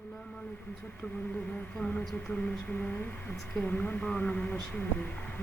আসসালামু আলাইকুম ছোট্ট বন্ধুরা, কেমন আছো তোমরা সবাই? আজকে আমরা বর্ণমালা শিখব।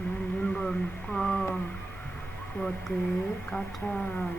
ব্যঞ্জন বর্ণ, ক কতে কাঁঠাল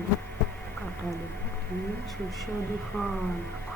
কাঁঠাল একটি সুস্বাদু ফল, খ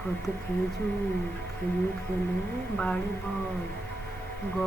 কতে খেজুর খেজুর খেলে বাড়ি বল, গ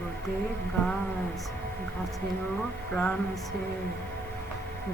গতে গাছ, গাছেরও প্রাণ আছে,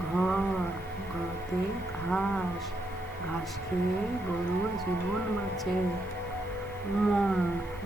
ঘ ঘতে ঘাস ঘাস খেয়ে গরুর জীবন বাঁচে।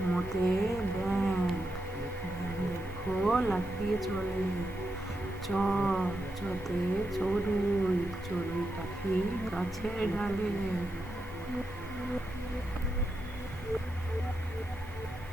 মতে ব্যাং দেখো, লাফিয়ে চলে। চতে চড়ুই চড়ুই পাখি গাছের ডালে।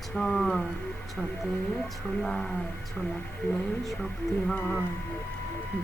ছ ছতে ছোলা ছোলা খেলে শক্তি হয়।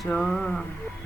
জ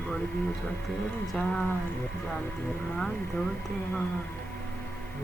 বর্গীয় জতে জাল জাল দিয়ে মাছ ধরতে হয়।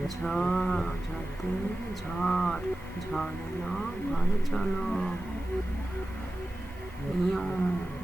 ঝ ঝতে ঝড় ঝড় এলো, ঘরে চলো। মিয়,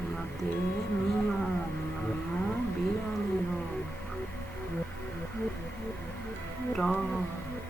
মিয়তে মিয় মিয় মিয় বিড়াল এলো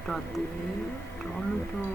টতে টমেটো।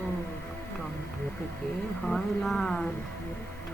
থেকে হয় লাল। ঠ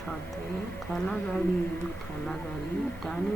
ঠতে ঠেলা গাড়ি ঠেলা গাড়ি টানে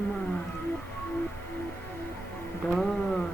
ড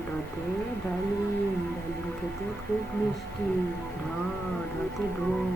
ডতে ডালিম ডালিম খেতে খুব মিষ্টি। ঢ ঢতে ঢোল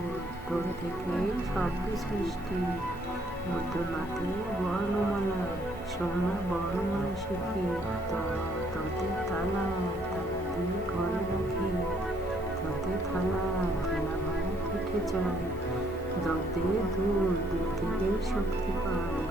ঢোল থেকে শব্দ সৃষ্টি মধ্যমাতে বর্ণমালা সময় বর্ণমালা শিখি। ত ততে তালা তালা দিয়ে ঘরে রাখি। চাই দতে দুধ দুধ থেকে শক্তি পাই।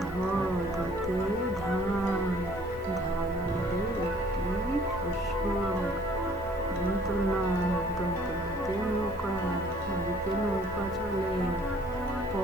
ধ ধতে ধান। ধান আমাদের একটি শস্য। দন্তন্য দন্তন্যতে নৌকা। নদীতে নৌকা চলে। প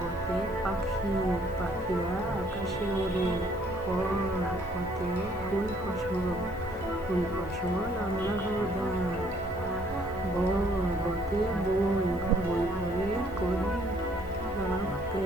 পতে পাখি, পাখিরা আকাশে ওড়ে। পরনাপতে ফুলপসল ফুলপসল আমার বতে বই বই করে করি ভাতে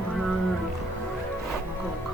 ভাত কখ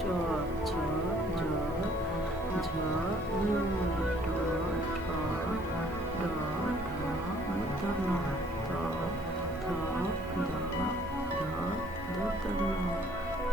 চ ঝ ঝ ঝ